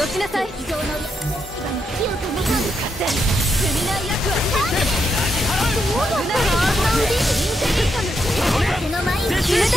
どきなさい。異常の火を止めかって罪ない役はどうだ。っんな腕インテリカム手の前に決めて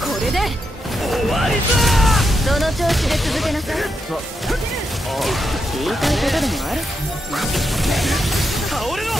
これで終わりだ。その調子で続けなさい言いたいことでもある倒れろ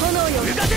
炎ようがて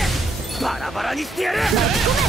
バラバラにしてやる巻き込め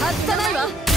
外さないわ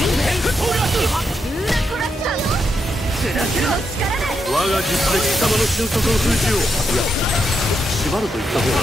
人変不当がルーナコラプター砕けろ力貴様の俊足を封じよういや縛ると言った方が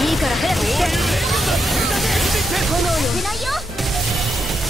いいから早くして炎よ出ないよ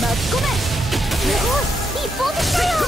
巻き込めすごい一方的だよ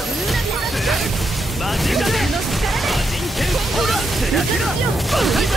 マジかでの力で人変ほら砕けろうが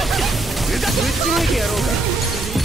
て打ち抜いてやろうか。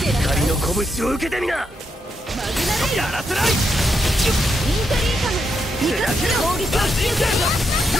怒りの拳を受けてみな。やらせない。インテリーカム味方の攻撃を人変う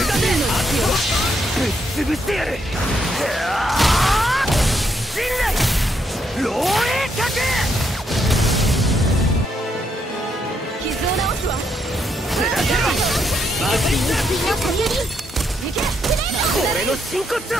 がてぶっ潰してやる陣内漏洩角傷を直すわ砕けろマジンスピンの下流に行け俺の真骨頂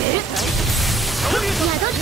める昇竜宿って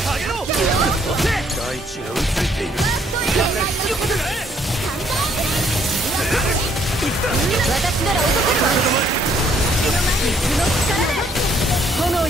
上げろそして大地が映っている。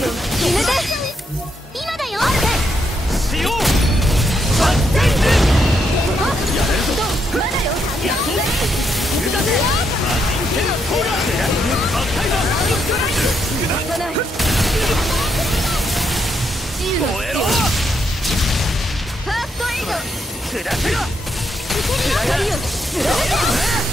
水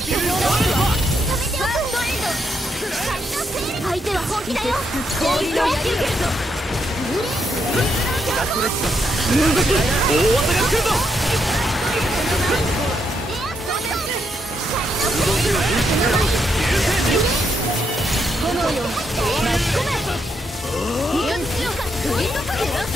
相手は本気だよ氷の焼き受けるぞガスレッチ大技が来るぞ炎よ巻き込め威嚇しよう振りかけ威嚇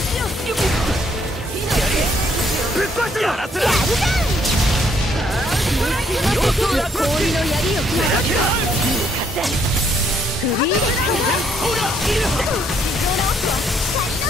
しようぶっ壊してやらせろ。やるじゃん要素ラック氷の槍を砕けろフリーほらいる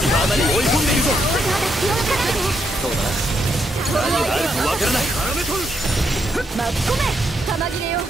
かなり追い込んでいるぞまだ気を抜かないでそうだな。何があるかわからない絡めとる巻き込め玉切れよ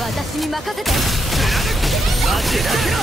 私に任せてマジだけろ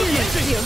いいですよ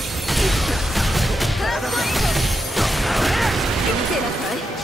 見てなさい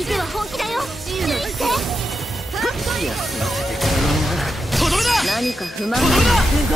相手は本気だよ自由の規制とどめだ何か不満が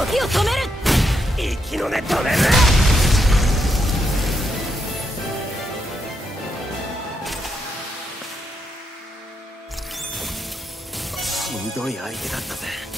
動きを止める息の根止めるしんどい相手だったぜ。